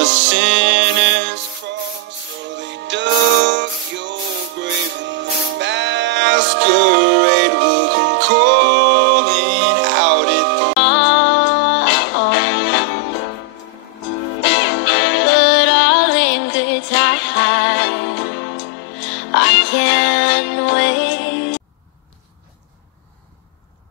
the sinners cross, so they dug your grave in the basket.